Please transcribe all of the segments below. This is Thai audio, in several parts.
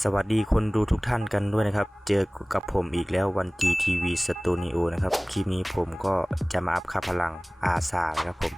สวัสดีคนดูทุกท่านกันด้วยนะครับ เจอกับผมอีกแล้ววัน GTV Studio นะครับ คลิปนี้ผมก็จะมาอัพค่าพลังอาซานะครับผม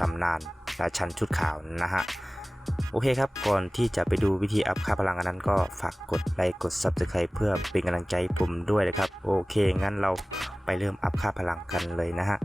ตำนานราชันชุดขาวนะฮะ โอเคครับ ก่อนที่จะไปดูวิธีอัพค่าพลังอันนั้นก็ฝากกดไลค์ กด Subscribe เพื่อเป็นกำลังใจผมด้วยนะครับ โอเค งั้นเราไปเริ่มอัพค่าพลังกันเลยนะฮะ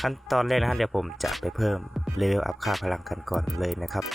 ขั้นตอนแรกนะฮะเดี๋ยวผมจะไปเพิ่มเลเวลอัพค่าพลังกันก่อนเลยนะครับ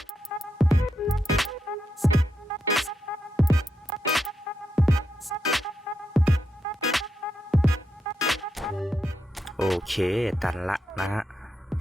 โอเคตันละนะฮะ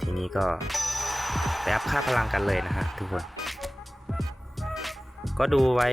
ทีนี้ก็ไปอัพค่าพลังกันเลยนะฮะทุกคน ก็ดูไว้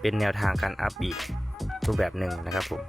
เป็นแนวทางการอัพอีกรูปแบบหนึ่งนะครับผม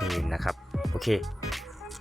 นี่นะครับ โอเค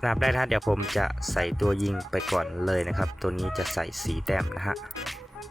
นับได้นะฮะเดี๋ยวผมจะใส่ตัวยิงไปก่อนเลยนะครับ ตัวนี้จะใส่สีแต้มนะฮะ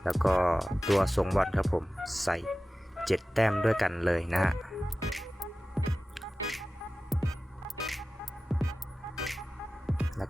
แล้วก็ตัวทรงบอลครับผมใส่ 7 แต้มด้วยกันเลยนะฮะ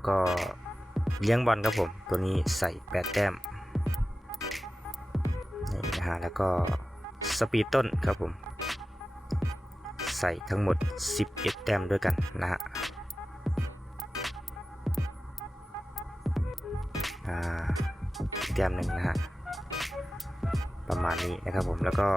ก็เลี้ยงบอลครับผม ตัวนี้ใส่ 8 แต้มนี่นะฮะแล้วก็สปีดต้นครับผม ใส่ทั้งหมด 11 แต้มด้วยกันนะฮะแต้มหนึ่งนะฮะประมาณนี้นะครับผมแล้วก็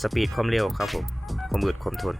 สปีดความเร็วครับผมความอึดความทน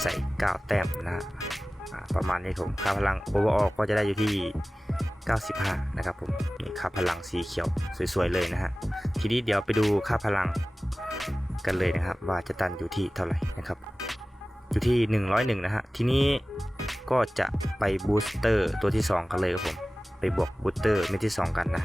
ใส่ 9 แต้มนะฮะ ประมาณนี้ผมค่าพลังโอเวอร์ออก็จะได้อยู่ที่ 95 นะครับผมนี่ค่าพลังสีเขียวสวยๆเลยนะฮะทีนี้เดี๋ยวไปดูค่าพลังกันเลยนะครับ ว่าจะตันอยู่ที่เท่าไหร่นะครับอยู่ที่ 101 นะฮะทีนี้ก็จะไปบูสเตอร์ตัวที่ 2 กันเลยครับผมไปบวกบูสเตอร์เม็ดที่ 2 กันนะ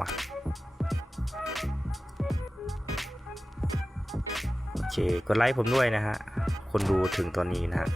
มาโอเคกดไลค์ผมด้วยนะฮะ คนดูถึงตอนนี้นะฮะ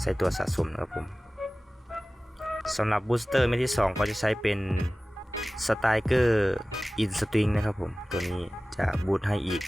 ใส่ตัวสะสมนะครับผมสำหรับบูสเตอร์เม็ดที่ 2 ก็จะใช้เป็นสไตเกอร์อินสตริงนะครับผม ตัวนี้จะบูทให้อีก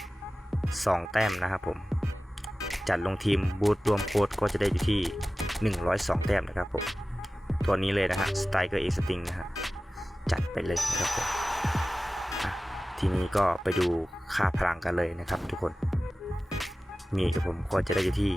2 แต้มนะครับผม จัดลงทีมบูทรวมโค้ดก็จะได้อยู่ที่ 102 แต้มนะครับผม ตัวนี้เลยนะฮะสไตเกอร์อินสตริงนะฮะจัดไปเลยนะครับผมทีนี้ก็ไปดูค่าพลังกันเลยนะครับทุกคน มีกับผมก็จะได้อยู่ที่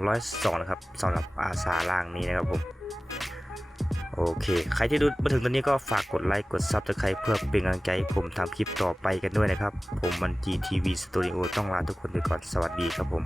102นะครับสำหรับอาสาล่างนี้นะครับผมโอเค ใครที่ดูมาถึงตอนนี้ก็ฝากกดไลค์ กด Subscribe เพื่อเป็นกำลังใจผมทำคลิปต่อไปกันด้วยนะครับ ผมมัน GTV Studio ต้องลาทุกคนไปก่อน สวัสดีครับผม